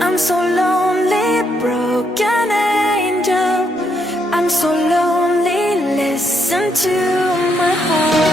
I'm so lonely, broken angel. I'm so lonely, listen to my heart.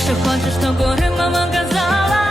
Якщо хочеш, то гори, мама казала,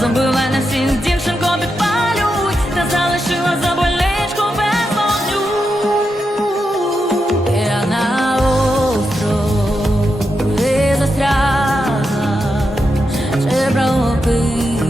забивай на всіх дівчинку підпалють, та залишила за больничку без вогню. Я на острові застряла, чи прокинула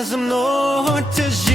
as I'm not just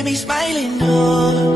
Body be smiling. Oh,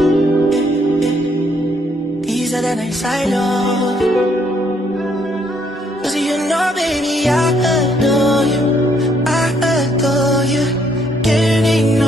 these are the nights I love. Cause you know, baby, I adore you. I adore you. Can't ignore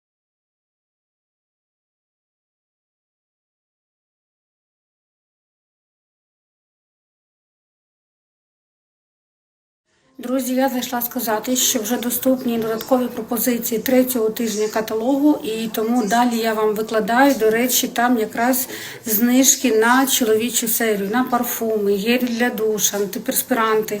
Друзі, я зайшла сказати, що вже доступні додаткові пропозиції третього тижня каталогу, і тому далі я вам викладаю. До речі, там якраз знижки на чоловічу серію, на парфуми, гель для душа, антиперспіранти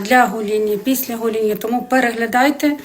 для гоління, після гоління. Тому переглядайте,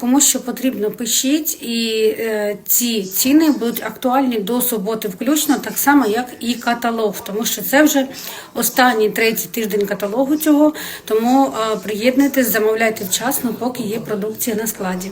кому що потрібно, пишіть. І е, ці ціни будуть актуальні до суботи, включно, так само, як і каталог, тому що це вже останній третій тиждень каталогу цього. Тому е, приєднуйтесь, замовляйте вчасно, поки є продукція на складі.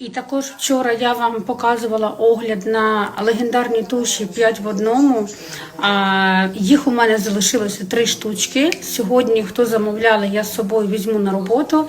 І також вчора я вам показувала огляд на легендарні туші 5 в одному. Їх у мене залишилося три штучки. Сьогодні, хто замовляли, я з собою візьму на роботу.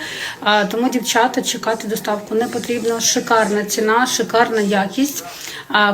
Тому, дівчата, чекати доставку не потрібно. Шикарна ціна, шикарна якість.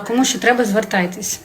Кому ще треба, звертайтесь.